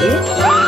দিয়ে